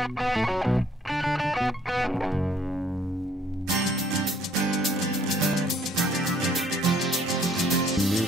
Thank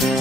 you.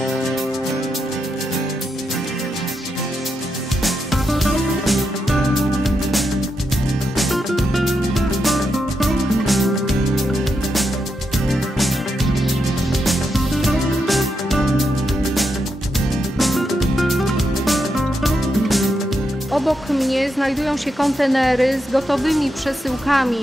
Obok mnie znajdują się kontenery z gotowymi przesyłkami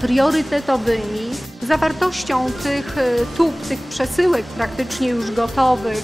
priorytetowymi. Zawartością tych e, tub, tych przesyłek praktycznie już gotowych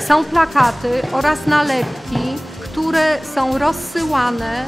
są plakaty oraz nalepki, które są rozsyłane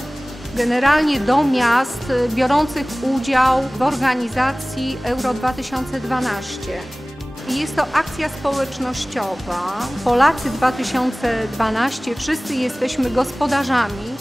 generalnie do miast e, biorących udział w organizacji Euro 2012. Jest to akcja społecznościowa. Polacy 2012, wszyscy jesteśmy gospodarzami,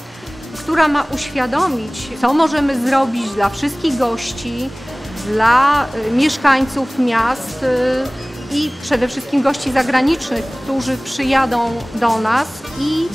która ma uświadomić, co możemy zrobić dla wszystkich gości, dla y, mieszkańców miast y, i przede wszystkim gości zagranicznych, którzy przyjadą do nas i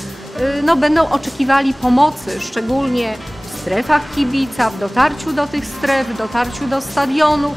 y, no, będą oczekiwali pomocy, szczególnie w strefach kibica, w dotarciu do tych stref, w dotarciu do stadionów.